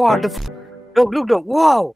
What the? F- look, look, look! Wow!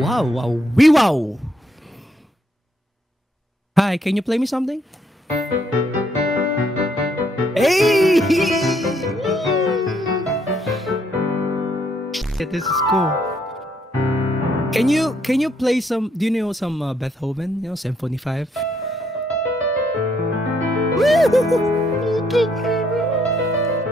Wow, wow, wee wow. Hi, can you play me something? Hey! This is cool. Can you can you play some? Do you know some uh, Beethoven? You know Symphony Five.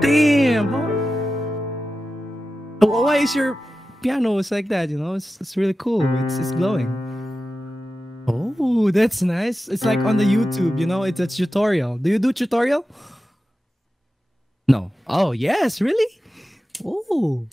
Damn! Oh, Why is your piano is like that? You know, it's it's really cool. It's it's glowing. Oh, that's nice. It's like on the YouTube. You know, it's a tutorial. Do you do tutorial? No. Oh yes, really? Oh.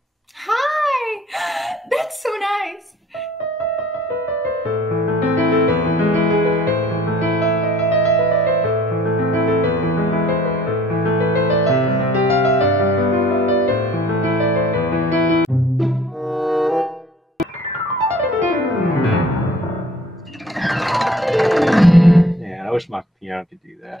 Wish my piano could do that.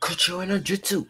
Kucho no jutsu.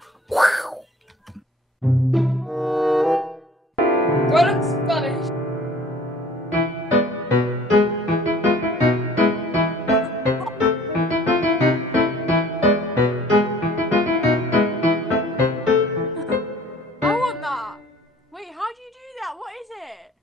How do you do that? What is it?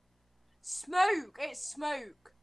Smoke. It's smoke.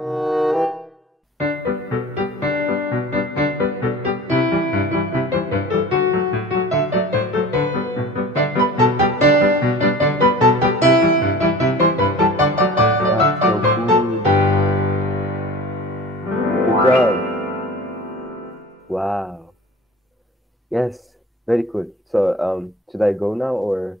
Yes, very cool. So, um, should I go now or?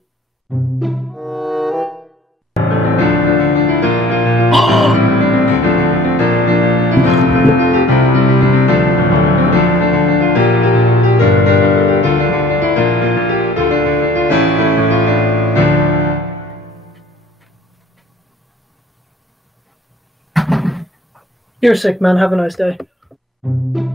You're sick, man. Have a nice day.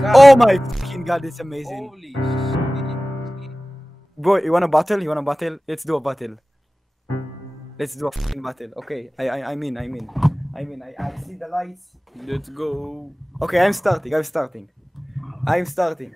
God! Oh my fucking god, it's amazing. Holy shit! Bro, you wanna battle? You wanna battle? Let's do a battle. Let's do a fucking battle. Okay, I I I mean I mean I mean I I see the lights. Let's go. Okay, I'm starting. I'm starting. I'm starting.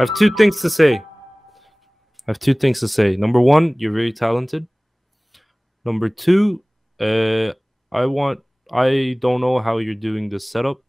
I have two things to say. I have two things to say. Number one, you're very talented. Number two, uh, I want. I don't know how you're doing this setup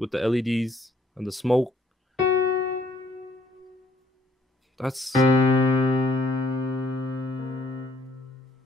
with the LEDs and the smoke. That's.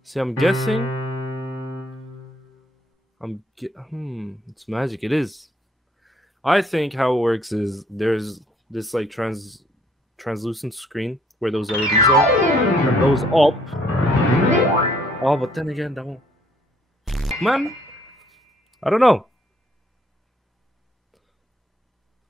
See, I'm guessing. I'm ge- hmm, it's magic. It is. I think how it works is there's this like trans translucent screen where those LEDs are, and those up. Oh, but then again, that won't. Man, I don't know.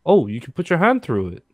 Oh, you can put your hand through it.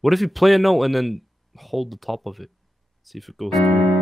What if you play a note and then hold the top of it? See if it goes through.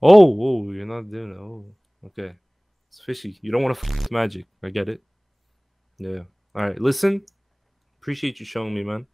Oh, whoa, you're not doing it. Oh, okay. It's fishy. You don't want to f magic. I get it. Yeah. All right. Listen. Appreciate you showing me, man.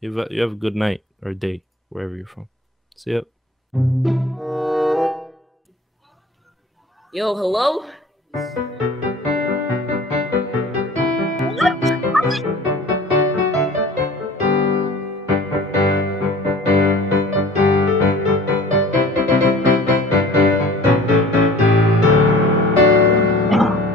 You have a, you have a good night or day wherever you're from. See ya. Yo, hello?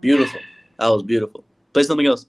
Beautiful. That was beautiful. Play something else.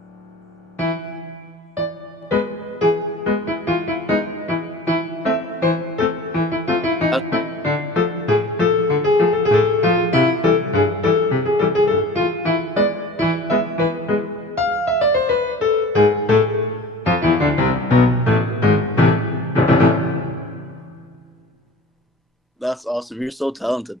That's awesome. You're so talented.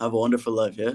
Have a wonderful life, yeah?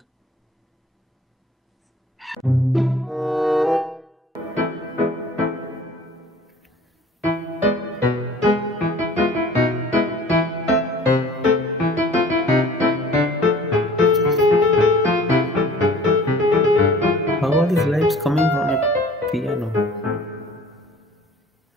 How are these lights coming from a piano?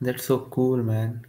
That's so cool, man.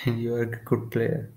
You're a good player.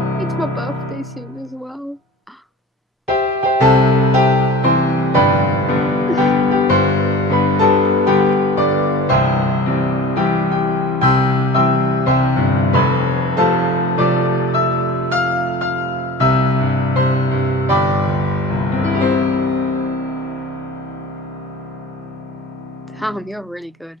You're really good.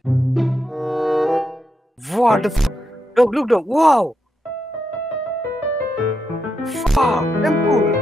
What the f- Look, look, look. Wow. Fuck. Damn.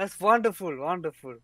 That's wonderful, wonderful.